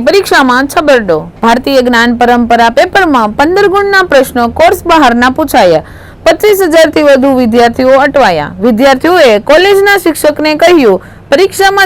પરીક્ષામાં છબરડો. ભારતીય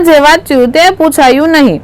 જે વાંચ્યું તે પૂછાયું નહીં.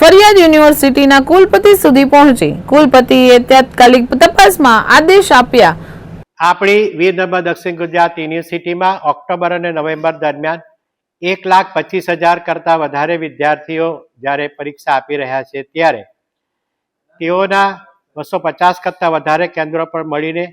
ફરિયાદ યુનિવર્સિટીના કુલપતિ સુધી પહોંચી. કુલપતિએ તાત્કાલિક તપાસમાં આદેશ આપ્યા. આપણી વીર નર્મદ દક્ષિણ ગુજરાત યુનિવર્સિટીમાં ઓક્ટોબર અને નવેમ્બર દરમિયાન એક લાખ પચીસ હજાર કરતાં વધારે વિદ્યાર્થીઓ જ્યારે પરીક્ષા આપી રહ્યા છે ત્યારે તેઓના બસો પચાસ કરતાં વધારે કેન્દ્રો પર મળીને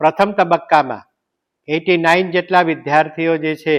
પ્રથમ તબક્કામાં એટી નાઇન જેટલા વિદ્યાર્થીઓ જે છે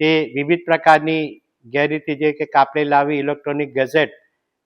તે વિવિધ પ્રકારની ગેરરીતિ જે કે કાપડે લાવી ઇલેક્ટ્રોનિક ગેઝેટ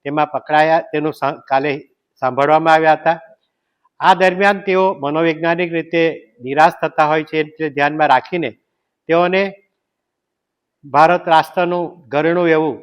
તેમાં પકડાયા, તેનું કાલે સાંભળવામાં આવ્યા હતા. આ દરમિયાન તેઓ મનોવૈજ્ઞાનિક રીતે નિરાશ થતા હોય છે એટલે ધ્યાનમાં રાખીને તેઓને ભારત રાષ્ટ્રનું ઘરેણું એવું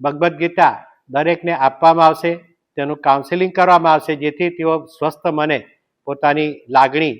ભગવદ્ ગીતા દરેકને આપવામાં આવશે, તેનું કાઉન્સેલિંગ કરવામાં આવશે, જેથી તેઓ સ્વસ્થ મને પોતાની લાગણી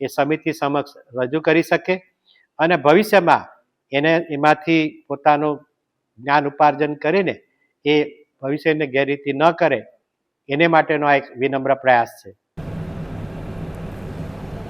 એ સમિતિ સમક્ષ રજૂ કરી શકે અને ભવિષ્યમાં એને એમાંથી પોતાનું જ્ઞાન ઉપાર્જન કરીને એ ભવિષ્યને ગેરરીતિ ન કરે, એને માટેનો આ એક વિનમ્ર પ્રયાસ છે.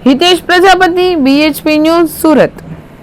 Hitesh Prajapati BHP news Surat.